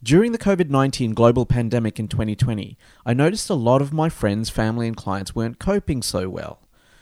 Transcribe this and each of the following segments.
During the COVID 19 global pandemic in 2020, I noticed a lot of my friends, family, and clients weren't coping so well.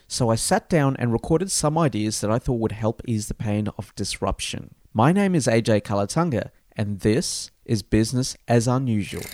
So I sat down and recorded some ideas that I thought would help ease the pain of disruption. My name is AJ Kulatunga, and this is Business as Unusual.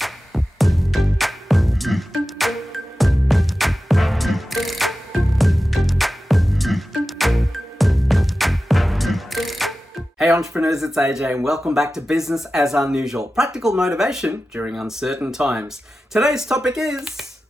Hey entrepreneurs, it's AJ and welcome back to Business as Unusual. Practical motivation during uncertain times. Today's topic is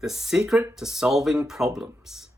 the secret to solving problems.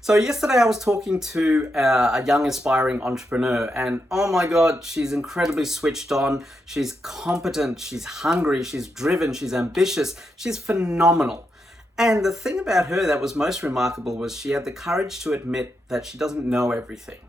So yesterday I was talking to uh, a young aspiring entrepreneur and oh my god, she's incredibly switched on, she's competent, she's hungry, she's driven, she's ambitious, she's phenomenal. And the thing about her that was most remarkable was she had the courage to admit that she doesn't know everything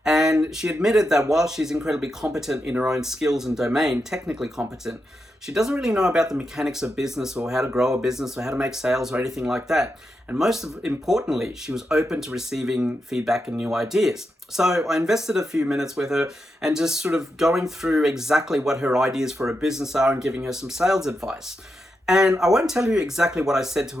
and she admitted that while she's incredibly competent in her own skills and domain, technically competent, she doesn't really know about the mechanics of business or how to grow a business or how to make sales or anything like that. And most importantly, she was open to receiving feedback and new ideas. So I invested a few minutes with her and just sort of going through exactly what her ideas for a business are and giving her some sales advice. And I won't tell you exactly what I said to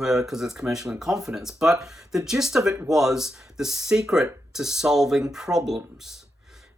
her because it's commercial in confidence, but the gist of it was the secret to solving problems.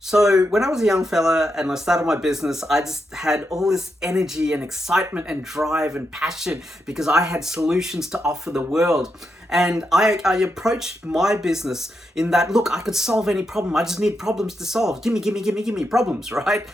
So when I was a young fella and I started my business, I just had all this energy and excitement and drive and passion because I had solutions to offer the world. And I, I approached my business in that, look, I could solve any problem. I just need problems to solve. Gimme, gimme, gimme, gimme problems, right?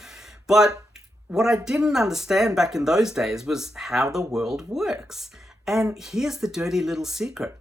But what I didn't understand back in those days was how the world works. And here's the dirty little secret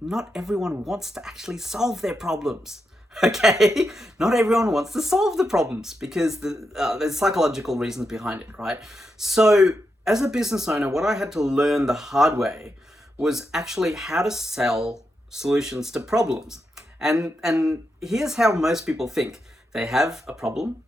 not everyone wants to actually solve their problems. Okay, not everyone wants to solve the problems because the, uh, there's psychological reasons behind it, right? So, as a business owner, what I had to learn the hard way was actually how to sell solutions to problems. And and here's how most people think: they have a problem,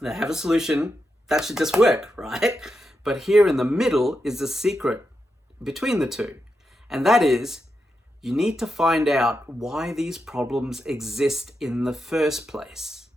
they have a solution, that should just work, right? But here in the middle is the secret between the two, and that is you need to find out why these problems exist in the first place.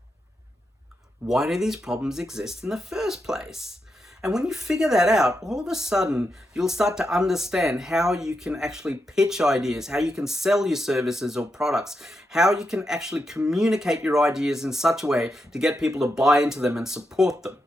Why do these problems exist in the first place? And when you figure that out, all of a sudden you'll start to understand how you can actually pitch ideas, how you can sell your services or products, how you can actually communicate your ideas in such a way to get people to buy into them and support them.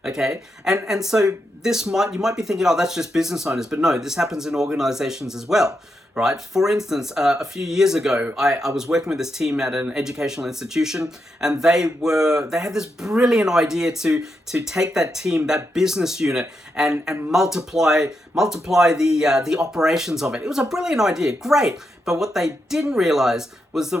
Okay? And and so this might you might be thinking, oh, that's just business owners, but no, this happens in organizations as well right? For instance, uh, a few years ago, I, I was working with this team at an educational institution, and they were they had this brilliant idea to to take that team, that business unit, and and multiply multiply the uh, the operations of it. It was a brilliant idea, great. But what they didn't realize was the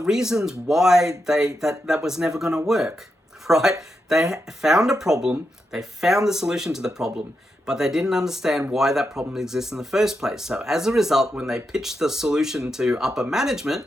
reasons why they that that was never going to work, right? They found a problem, they found the solution to the problem, but they didn't understand why that problem exists in the first place. So as a result, when they pitched the solution to upper management,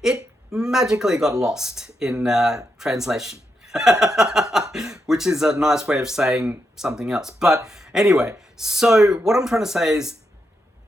it magically got lost in uh, translation. Which is a nice way of saying something else. But anyway, so what I'm trying to say is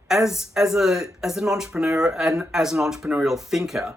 as as a as an entrepreneur and as an entrepreneurial thinker,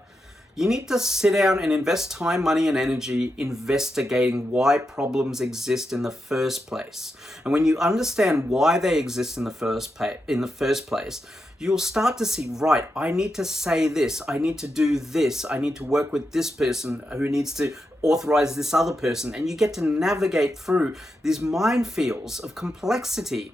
you need to sit down and invest time, money, and energy investigating why problems exist in the first place. And when you understand why they exist in the first pa- in the first place, you'll start to see, right, I need to say this, I need to do this, I need to work with this person who needs to authorize this other person, and you get to navigate through these minefields of complexity.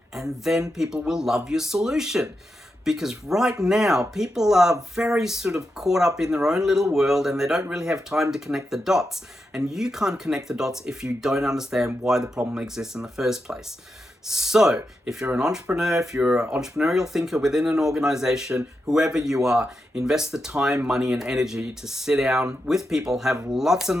And then people will love your solution because right now people are very sort of caught up in their own little world and they don't really have time to connect the dots. And you can't connect the dots if you don't understand why the problem exists in the first place. So, if you're an entrepreneur, if you're an entrepreneurial thinker within an organization, whoever you are, invest the time, money, and energy to sit down with people, have lots and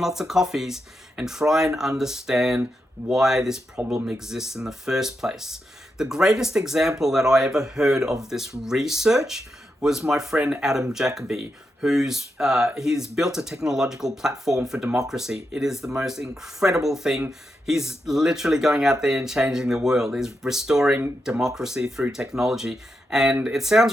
lots of coffees, and try and understand why this problem exists in the first place. The greatest example that I ever heard of this research was my friend Adam Jacoby, who's uh, he's built a technological platform for democracy. It is the most incredible thing. He's literally going out there and changing the world. He's restoring democracy through technology, and it sounds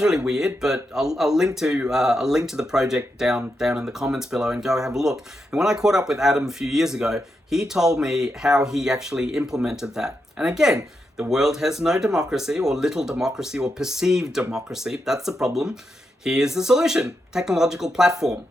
really weird, but I'll, I'll link to uh, a link to the project down down in the comments below and go have a look. And when I caught up with Adam a few years ago, he told me how he actually implemented that. And again, the world has no democracy or little democracy or perceived democracy. That's the problem. Here's the solution technological platform.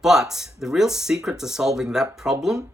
But the real secret to solving that problem,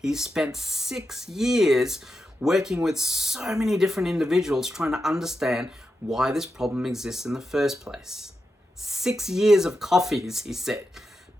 he spent six years working with so many different individuals trying to understand why this problem exists in the first place. Six years of coffees, he said.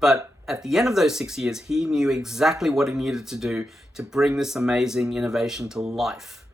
But at the end of those six years, he knew exactly what he needed to do to bring this amazing innovation to life.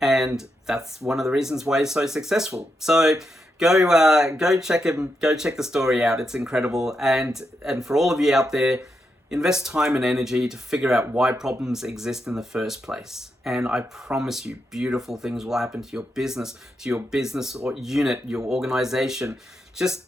And that's one of the reasons why he's so successful. So go uh, go check him go check the story out. It's incredible. And and for all of you out there, invest time and energy to figure out why problems exist in the first place. And I promise you, beautiful things will happen to your business, to your business or unit, your organization. Just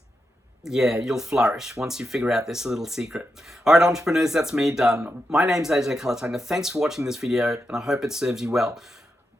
yeah, you'll flourish once you figure out this little secret. All right, entrepreneurs, that's me done. My name's AJ Kulatunga. Thanks for watching this video, and I hope it serves you well.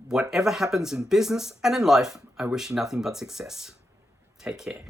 Whatever happens in business and in life, I wish you nothing but success. Take care.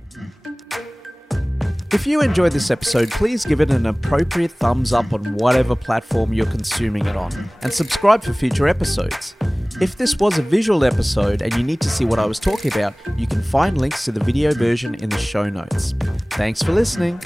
If you enjoyed this episode, please give it an appropriate thumbs up on whatever platform you're consuming it on, and subscribe for future episodes. If this was a visual episode and you need to see what I was talking about, you can find links to the video version in the show notes. Thanks for listening.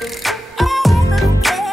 Yeah.